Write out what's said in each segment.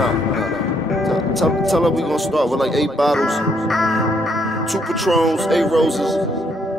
No, no, no. Tell, tell, tell her we gonna start with like eight bottles, two Patrons, eight roses.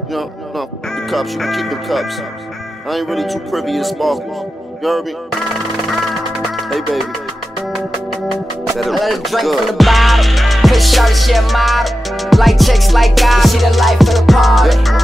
You know, no, the cups, you can keep the cups. I ain't really too privy in sparkles. You heard me? Hey, baby. That I let her drink good. from the bottle. Cause shorty she a model. Like chicks like God, she the life of the party. Yeah.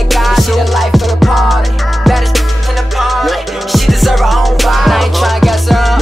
Like God, she the life of the party. Baddest in the party. She deserve her own body. I ain't tryna guess up.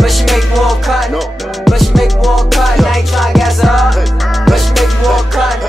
But she make more cut. But she make more cut. I ain't tryna guess up. But she make more cut.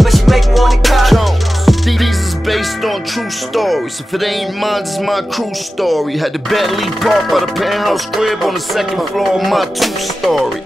But she make more cut. Jones. These is based on true stories. If it ain't mine, it's my crew story. Had the Bentley park by the penthouse crib on the second floor of my two story.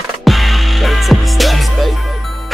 Gotta take the steps, babe.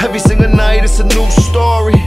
Every single night, it's a new story.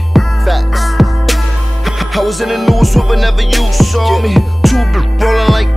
I was in the news whenever you saw me. Two rolling like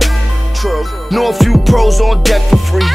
True. Know a few pros on deck for free.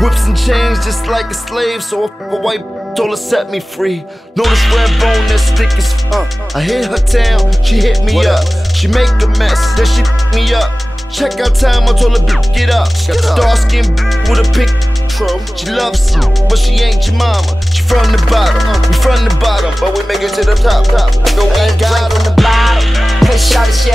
Whips and chains just like a slave, so a white told her set me free. Know this red bone that stick is uh. I hit her town, she hit me up. She make a mess, then she me up. Check out time, I told her get up. Got star skin with a pink True. She loves you, but she ain't your mama. She from the bottom, we from the bottom, but we make it to the top. top. Go we got from the bottom. Cause shawty she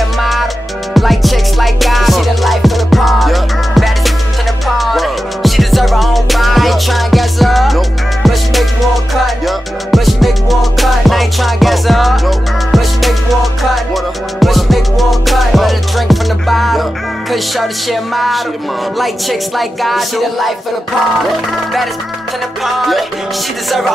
a model. Like chicks like God, she the life of the party. Yeah. Baddest in the party. Word. She deserve her own body. Yeah. Tryna guess up. Nope. But she make more cut. Yeah. But she make more cut. Uh, I ain't tryna guess uh, up. Nope. But she make more cut. Wanna, but she make more cut. Uh, Let her drink from the bottle. Yeah. Cause shawty she a model. Like chicks like God, she the life of the party. Baddest in the party. Yeah. She deserve her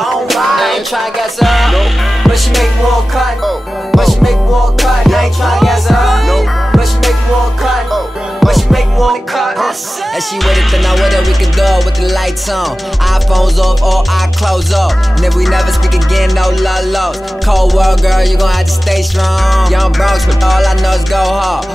own body. I ain't tryna guess. Nope. But she make more cut. Oh. But she make more cut. I ain't tryna guess. Nope. But she make more cut. Oh. But she make more cut. And she with it, then I with it, we can go with the lights on. iPhones off, all our clothes off. And if we never speak again, no love lost. Cold world, girl, you gon' have to stay strong. Young Bronx, but all I know is go hard.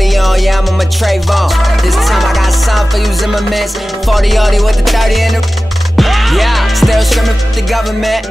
Black hoodie on, yeah, I'm on my Trayvon. This time I got some for you, Zimmermans. 40 40 with the 30 in the. Yeah, still screaming for the government.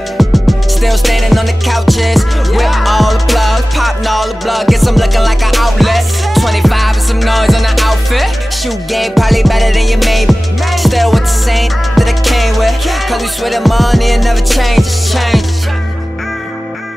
Still standing on the couches with all the plugs, popping all the blood. Guess I'm looking like an outlet. 25 and some noise on the outfit. Shoot game probably better than your maybe. Still with the same that I came with. Cause we swear the money never changes, changes.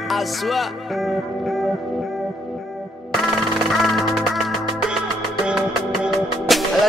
I swear.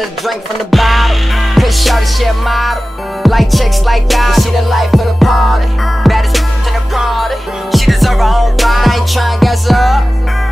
Let her drink from the bottle. Cause shorty she a model. Like chicks like God, she the life of the party. Baddest in the party. She deserve her own body. I ain't tryna guess up.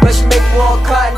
But she make more cut.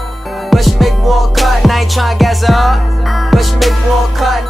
But she make more cut. And I ain't tryna guess up. But she make more cut.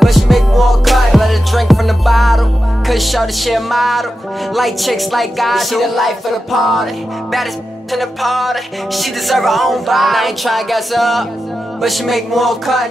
But she make more cut. Let her drink from the bottle. Cause shorty she a model. Like chicks like God, she the life of the party. Baddest in the party. She deserve her own body. I ain't tryna guess up. But she make more cut.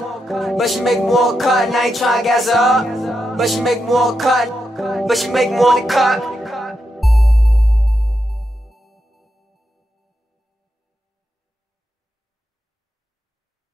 But she make more cut. And I ain't tryna guess up. But she make more cut. But she make more cut.